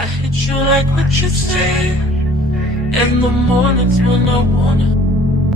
I hit you like what you say. In the mornings when I wanna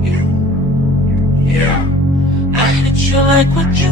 you. Yeah. I hit you like what you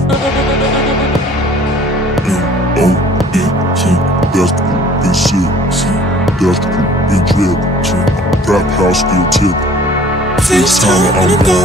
N-O-E-T, that's the shit. That's the drip. Rap house still tip. FaceTime on the go.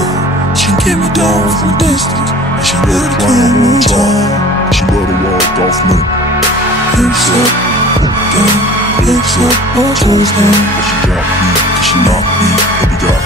She get me down from a distance. She let it climb on top. She let her walk off me. Hips up, down, up, all toes down. She got me, she knocked me, and we got.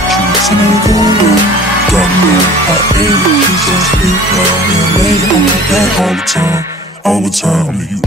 And I go around. Got me, I ate it, she's so sweet. Now, and later, I'm like that all the time, all the time. I mean, you